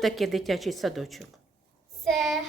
таке дитячий садочок? Це,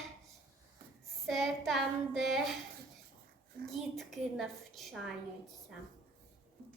це там, де дітки навчаються.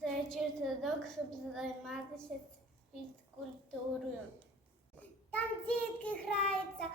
Це садок, щоб займатися фізкультурою. Там дітки граються,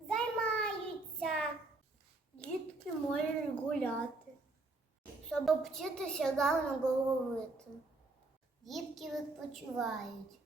займаються. Дітки можуть гуляти, щоб вчитися гарно головити. Дітки відпочивають.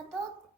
Садок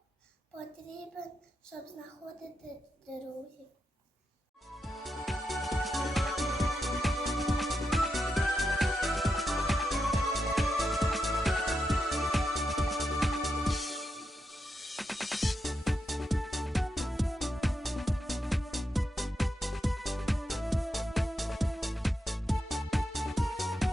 потрібен, щоб знаходити друзів.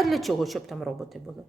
А для чого, щоб там роботи були?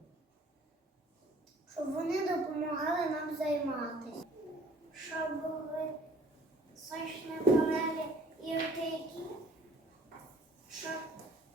щоб вони допомагали нам займатися. Щоб сонячні панелі і отакі, щоб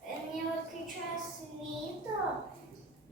не виключає світло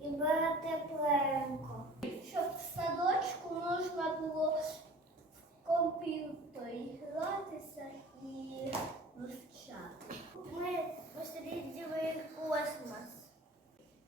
і було тепленько. Щоб в садочку можна було в комп'ютері гратися і вивчати. Ми досліджували космос,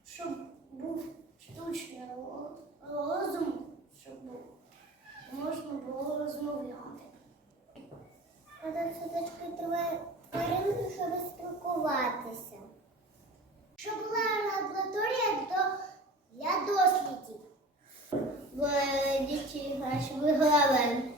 щоб був штучний розум, щоб можна було розмовляти. Треба садочки триває тваринки, щоб спілкуватися. Щоб була лабораторія до, для дослідів. В дітей грають в.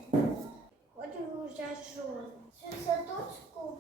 Хочу вивчати школу. Цю садочку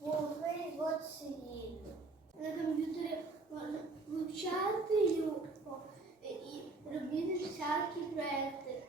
були от світу. На комп'ютері вивчати його і робити всякі проекти.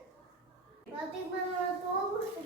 Потрібно того, щоб